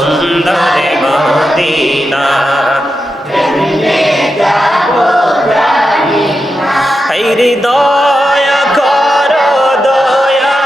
সুন্দর মদিনা দয়া কর দয়া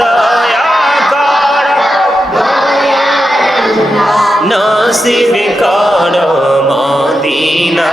দয়া কর। নসিব কর মদিনা।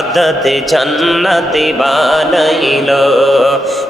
সাদত জন্নতি বানাইল।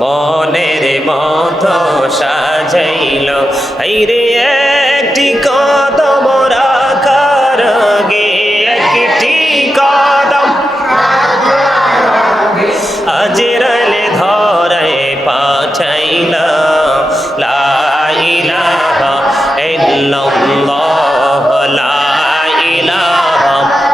মনের মত সাজাইল। রে একটি কদম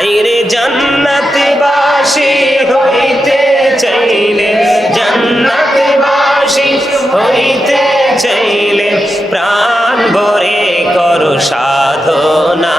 হাইরে জান্নাতে বাসি হইতে চাইলে জান্নাতে বাসি হইতে চাইলে প্রাণ ভরে করো সাধনা।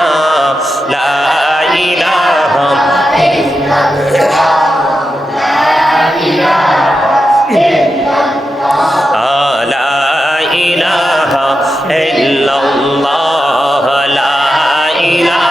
লাইলাহম আলাইলাহ ইল্লাল্লাহ। লাইলাহ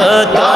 呃 得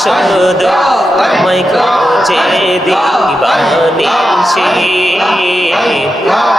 শুধু আমায় খোঁজে দিবানিসি আল্লাহ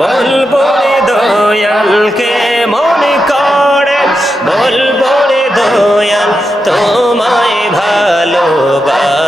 বলব রে দয়ালকে মনে করে বলব রে দয়াল তোমায় ভালোবাসি।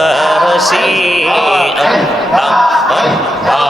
আল্লাহ আল্লাহ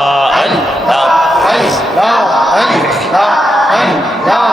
আল্লাহ আল্লাহ।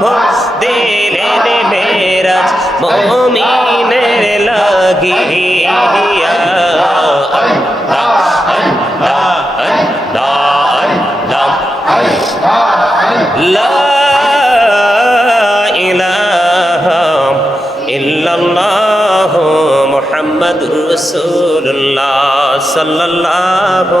রসুল্লাহ সাল্লাল্লাহু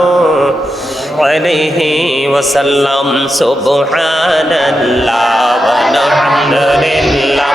আলাইহি ওয়াসাল্লাম সুবহানাল্লাহ ওয়া আলহামদুলিল্লাহ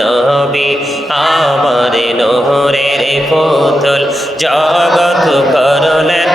নবী আমার নহরের পুতুল জগৎ করলেন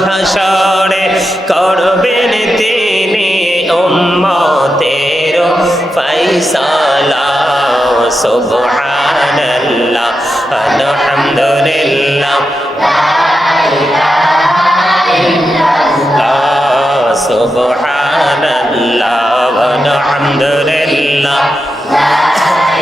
ঝাসরে। করবেন তিনি উম্মতের ফৈসালা সুবহানাল্লাহ আলহামদুলিল্লাহ। لا الحمد لله لا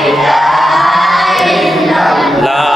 إله إلا الله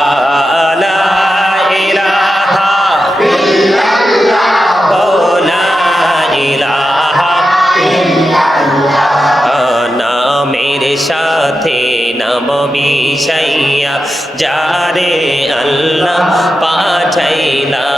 সাথে নাম বিষাইয়া যারে আল্লাহ পাঠাইলা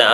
না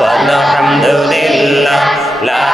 والحمد لله لا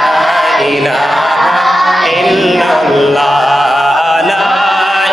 إله إلا الله لا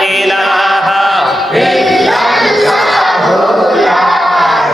إله إلا الله لا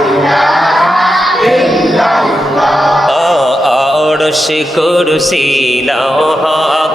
إله إلا الله أرش كرسي لوح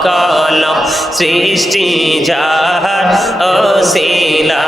কলম সৃষ্টি যাহার অশিলা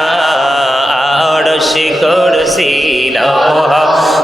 কুরসি লৌহ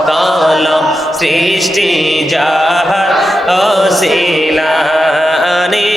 কলম সৃষ্টি যাহার অশিলা। রে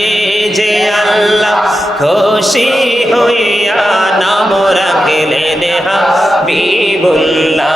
যে আল্লাহ খুশি হইয়া নাম রাখলেন হাবিবুল্লাহ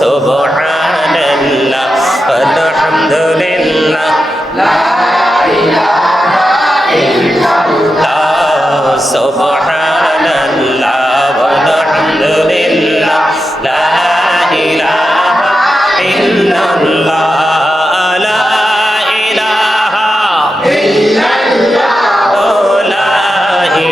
সুবহানাল্লাহ আলহামদুলিল্লাহ। লা সুবহানাল্লাহ।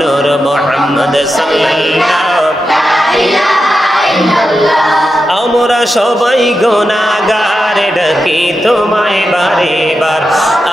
নূর মোহাম্মদ আমরা সবাই গোনাগার ডাকি তোমায় বারে বার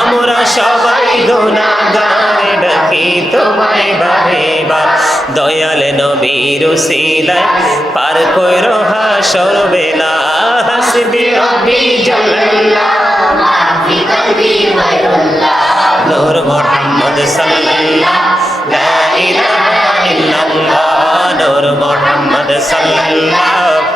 আমরা সবাই গোনাগার ডাকি তোমায় বারে বার দয়াল নবীর শিলায় পার কইর হাসর বেলা, হাসবি রব্বি জাল্লাল্লাহ, মাফি করবি নূর মোহাম্মদ সাল্লাল্লাহ ইলাহা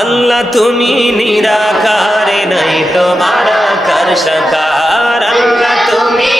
আল্লাহ তুমি নিরাকারে নাই তোমার কর সকার। আল্লাহ তুমি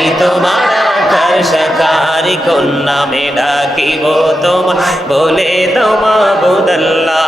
চাই তোমার আকার সাকারি কোন নামে ডাকিব তোমার বলে তোমা বুদল্লা,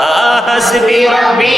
হাসবি রবি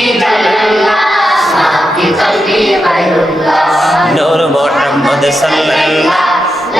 নূর মোহাম্মদ সাল্লাল্লাহ,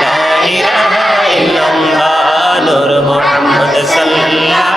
লা ইলাহা ইল্লাল্লাহ, নূর মোহাম্মদ সাল্লাল্লাহ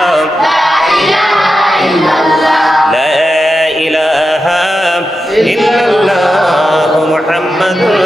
ইল্লাল্লাহ, লা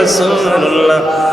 রাসূলুল্লাহ।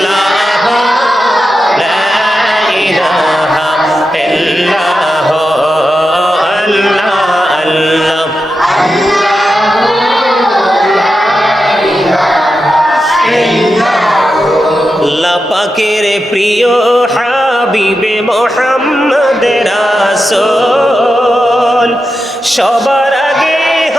সবার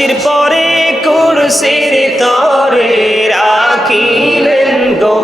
আর শির পরে কুরসির তরে রাখিলেন গো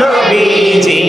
নবীজি।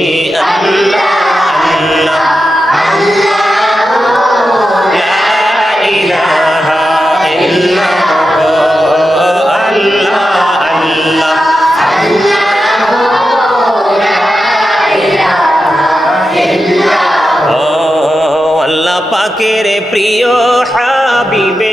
পাকের প্রিয় হাবিবে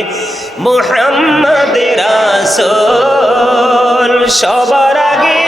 মোহাম্মদ রাসূল সবার আগে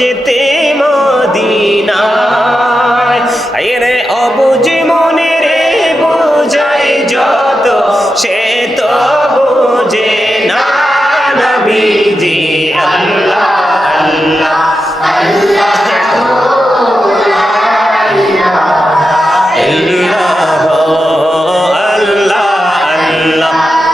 oyete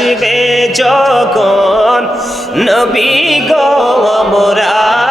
আসবে যখন নবী গো আমরার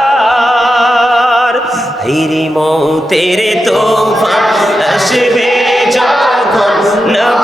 হাইরে মতের তুফান আসবে যখন নবী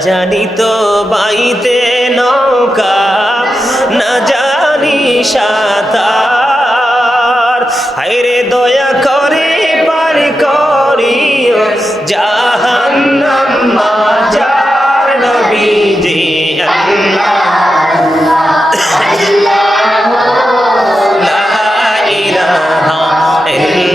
জানি তো বাইতে নৌকা না জানি সাঁতার। হাইরে দয়া করে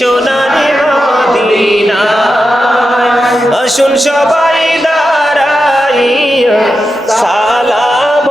সোনারে মদিনায় আসুন সবাই দাঁড়াই সালাম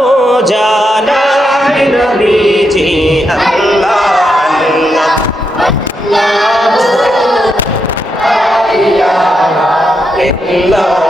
জানাই নবীজি আল্লাহ আল্লাহ আল্লাহ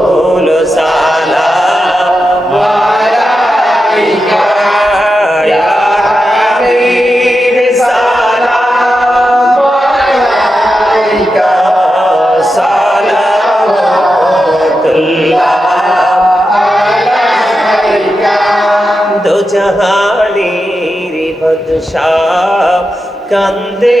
কান্দে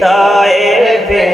তায় বে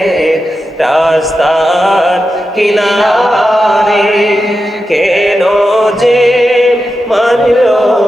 রাস্তার কিনারে কেন যে মানলো?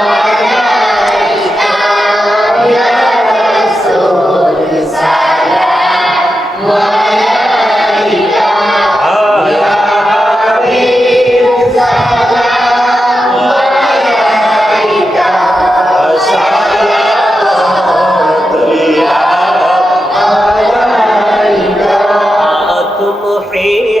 প্রিয়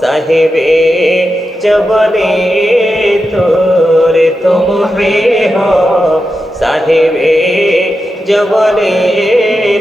সাহেবে চবলে তোরে তুম প্রিয় সাহেবে জবলে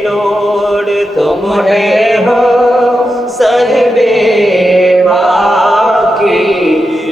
নোর তুম হো সাহেবে বাকি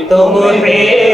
তুম প্রিয়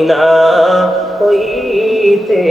মদিনা হইতে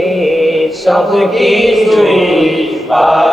সব কিছুই পা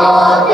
God.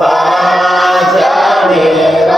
พาชาเนร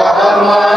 มา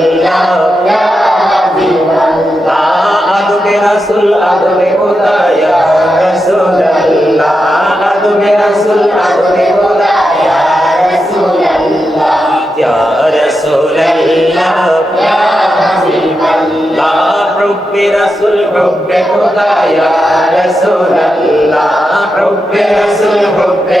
রাসুল হুব্বে খুদা ইয়া রাসুল আল্লাহ হুব্বে রাসুল হুব্বে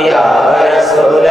ইয়া রাসুল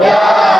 ইয়া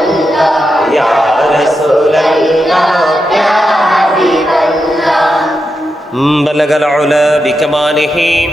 بلغ العلا بكماله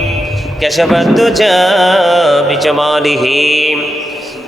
كشف الدجى بجماله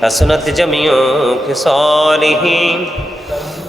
حسنت جميع خصاله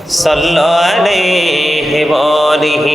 صلى عليه وآله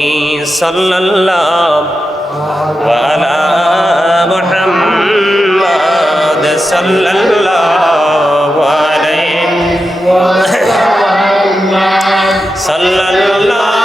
صلى الله وعلى محمد صلى الله عليه صلى الله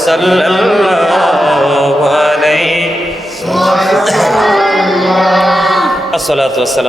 صلى الله عليه الصلاة والسلام